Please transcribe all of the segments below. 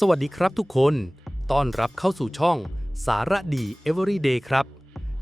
สวัสดีครับทุกคน ต้อนรับเข้าสู่ช่องสาระดี Everyday ครับ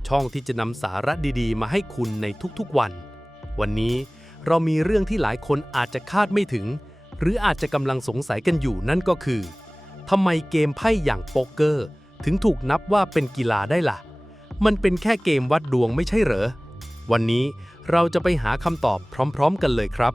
ช่องที่จะนำสาระดีๆ มาให้คุณในทุกๆวัน วันนี้เรามีเรื่องที่หลายคนอาจจะคาดไม่ถึง หรืออาจจะกำลังสงสัยกันอยู่นั่นก็คือทำไมเกมไพ่อย่างโป๊กเกอร์ ถึงถูกนับว่าเป็นกีฬาได้ล่ะ มันเป็นแค่เกมวัดดวงไม่ใช่เหรอ วันนี้เราจะไปหาคำตอบพร้อม ๆ กันเลยครับ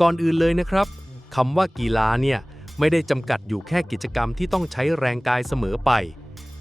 ก่อนอื่นเลยนะครับคำว่ากีฬาเนี่ย ไม่ได้จำกัดอยู่แค่กิจกรรมที่ต้องใช้แรงกายเสมอไป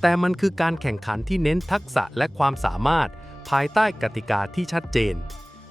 แต่มันคือการแข่งขันที่เน้นทักษะและความสามารถ ภายใต้กติกาที่ชัดเจน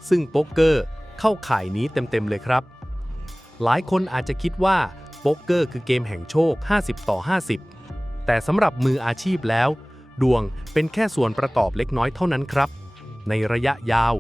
ซึ่งโป๊กเกอร์เข้าข่ายนี้เต็มๆเลยครับ หลายคนอาจจะคิดว่าโป๊กเกอร์คือเกมแห่งโชค 50 ต่อ 50 แต่สำหรับมืออาชีพแล้ว ดวงเป็นแค่ส่วนประกอบเล็กน้อยเท่านั้นครับ ในระยะยาว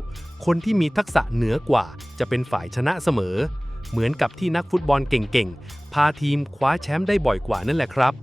คนที่มีทักษะเหนือกว่าจะเป็นฝ่ายชนะเสมอ เหมือนกับที่นักฟุตบอลเก่งๆ พาทีมคว้าแชมป์ได้บ่อยกว่านั่นแหละครับ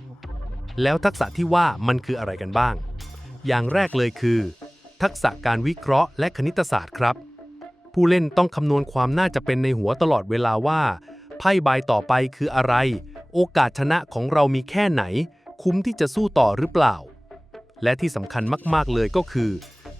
แล้วทักษะที่ว่ามันคืออะไรกันบ้าง อย่างแรกเลยคือ ทักษะการวิเคราะห์และคณิตศาสตร์ครับ ผู้เล่นต้องคำนวณความน่าจะเป็นในหัวตลอดเวลาว่า ไพ่ใบต่อไปคืออะไร โอกาสชนะของเรามีแค่ไหน คุ้มที่จะสู้ต่อหรือเปล่า และที่สำคัญมากๆเลยก็คือ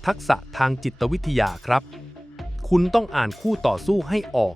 ทักษะทางจิตวิทยาครับ คุณต้องอ่านคู่ต่อสู้ให้ออก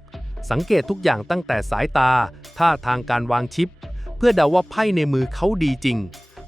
สังเกตทุกอย่างตั้งแต่สายตา ท่าทางการวางชิป เพื่อเดาว่าไพ่ในมือเขาดีจริง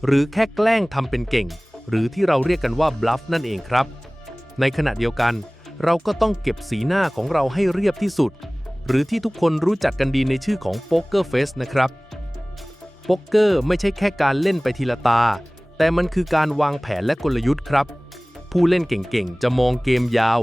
หรือแค่แกล้งทำเป็นเก่ง หรือที่เราเรียกกันว่าบลัฟนั่นเองครับ ในขณะเดียวกัน เราก็ต้องเก็บสีหน้าของเราให้เรียบที่สุด หรือที่ทุกคนรู้จักกันดีในชื่อของโป๊กเกอร์เฟสนะครับโป๊กเกอร์ไม่ใช่แค่การเล่นไปทีละตา แต่มันคือการวางแผนและกลยุทธ์ครับ ผู้เล่นเก่งๆ จะมองเกมยาว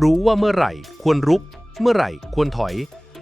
รู้ว่าเมื่อไหร่ควรรุก เมื่อไหร่ควรถอย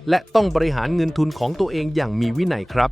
และต้องบริหารเงินทุนของตัวเองอย่างมีวินัยครับ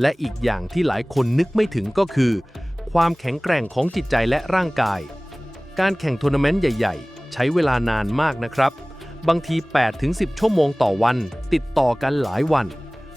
และอีกอย่างที่หลายคนนึกไม่ถึงก็คือ ความแข็งแกร่งของจิตใจและร่างกาย การแข่งทัวร์นาเมนต์ใหญ่ ๆ ใช้เวลานานมากนะครับ บางที 8-10 ชั่วโมงต่อวัน ติดต่อกันหลายวัน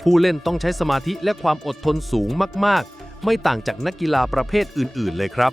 ผู้เล่นต้องใช้สมาธิและความอดทนสูงมากๆ ไม่ต่างจากนักกีฬาประเภทอื่น ๆ เลยครับ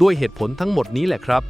ด้วยเหตุผลทั้งหมดนี้แหละครับ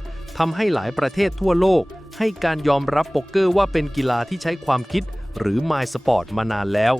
ทำให้หลายประเทศทั่วโลก ให้การยอมรับโป๊กเกอร์ว่าเป็นกีฬาที่ใช้ความคิด หรือ My Sport มานานแล้ว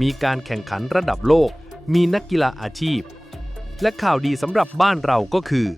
มีการแข่งขันระดับโลก มีนักกีฬาอาชีพ และข่าวดีสำหรับบ้านเราก็คือ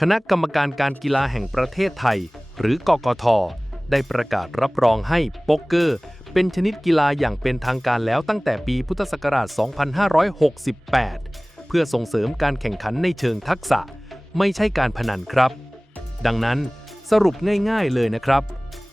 คณะกรรมการการกีฬาแห่งประเทศไทย หรือกกท ได้ประกาศรับรองให้โป๊กเกอร์ เป็นชนิดกีฬาอย่างเป็นทางการแล้วตั้งแต่ปีพุทธศักราช 2568 เพื่อส่งเสริมการแข่งขันในเชิงทักษะ ไม่ใช่การพนันครับ ดังนั้นสรุปง่ายๆเลยนะครับ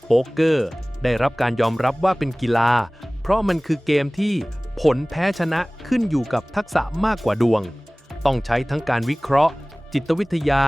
โป๊กเกอร์ได้รับการยอมรับว่าเป็นกีฬา เพราะมันคือเกมที่ผลแพ้ชนะขึ้นอยู่กับทักษะมากกว่าดวง ต้องใช้ทั้งการวิเคราะห์ จิตวิทยา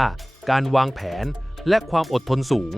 การวางแผน และความอดทนสูง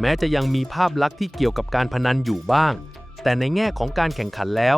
แม้จะยังมีภาพลักษณ์ที่เกี่ยวกับการพนันอยู่บ้าง แต่ในแง่ของการแข่งขันแล้ว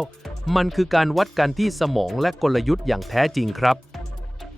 มันคือการวัดกันที่สมองและกลยุทธ์อย่างแท้จริงครับ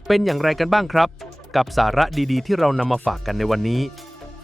เป็นอย่างไรกันบ้างครับ กับสาระดีๆ ที่เรานำมาฝากกันในวันนี้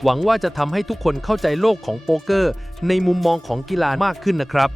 หวังว่าจะทำให้ทุกคนเข้าใจโลกของโป๊กเกอร์ ในมุมมองของกีฬามากขึ้นนะครับ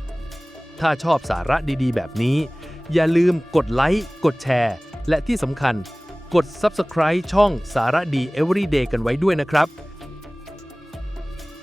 ถ้าชอบสาระดีๆ แบบนี้ อย่าลืมกดไลค์ กดแชร์ และที่สำคัญ กด Subscribe ช่องสาระดี Everyday กันไว้ด้วยนะครับ